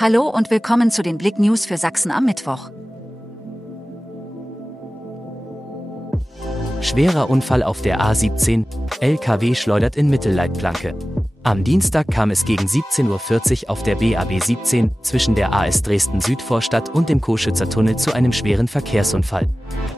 Hallo und willkommen zu den Blick News für Sachsen am Mittwoch. Schwerer Unfall auf der A17, LKW schleudert in Mittelleitplanke. Am Dienstag kam es gegen 17.40 Uhr auf der BAB 17 zwischen der AS Dresden Südvorstadt und dem Koschützer Tunnel zu einem schweren Verkehrsunfall.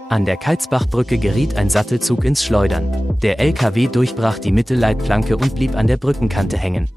An der Kalzbachbrücke geriet ein Sattelzug ins Schleudern. Der LKW durchbrach die Mittelleitplanke und blieb an der Brückenkante hängen.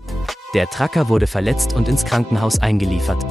Der Tracker wurde verletzt und ins Krankenhaus eingeliefert.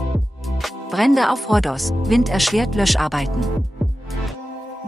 Brände auf Rhodos, Wind erschwert Löscharbeiten.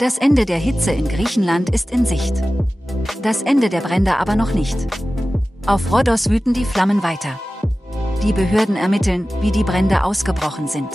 Das Ende der Hitze in Griechenland ist in Sicht. Das Ende der Brände aber noch nicht. Auf Rhodos wüten die Flammen weiter. Die Behörden ermitteln, wie die Brände ausgebrochen sind.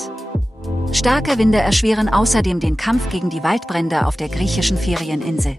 Starke Winde erschweren außerdem den Kampf gegen die Waldbrände auf der griechischen Ferieninsel.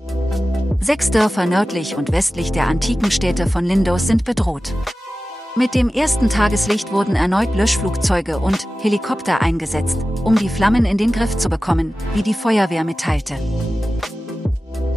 Sechs Dörfer nördlich und westlich der antiken Städte von Lindos sind bedroht. Mit dem ersten Tageslicht wurden erneut Löschflugzeuge und Helikopter eingesetzt, um die Flammen in den Griff zu bekommen, wie die Feuerwehr mitteilte.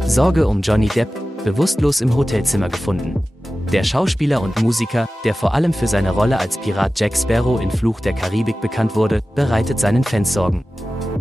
Sorge um Johnny Depp, bewusstlos im Hotelzimmer gefunden. Der Schauspieler und Musiker, der vor allem für seine Rolle als Pirat Jack Sparrow in Fluch der Karibik bekannt wurde, bereitet seinen Fans Sorgen.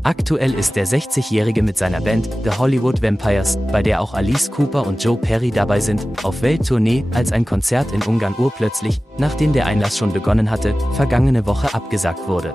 Aktuell ist der 60-Jährige mit seiner Band The Hollywood Vampires, bei der auch Alice Cooper und Joe Perry dabei sind, auf Welttournee, als ein Konzert in Ungarn urplötzlich, nachdem der Einlass schon begonnen hatte, vergangene Woche abgesagt wurde.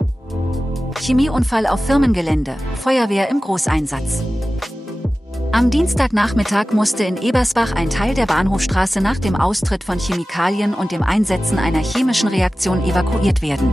Chemieunfall auf Firmengelände, Feuerwehr im Großeinsatz. Am Dienstagnachmittag musste in Ebersbach ein Teil der Bahnhofstraße nach dem Austritt von Chemikalien und dem Einsetzen einer chemischen Reaktion evakuiert werden.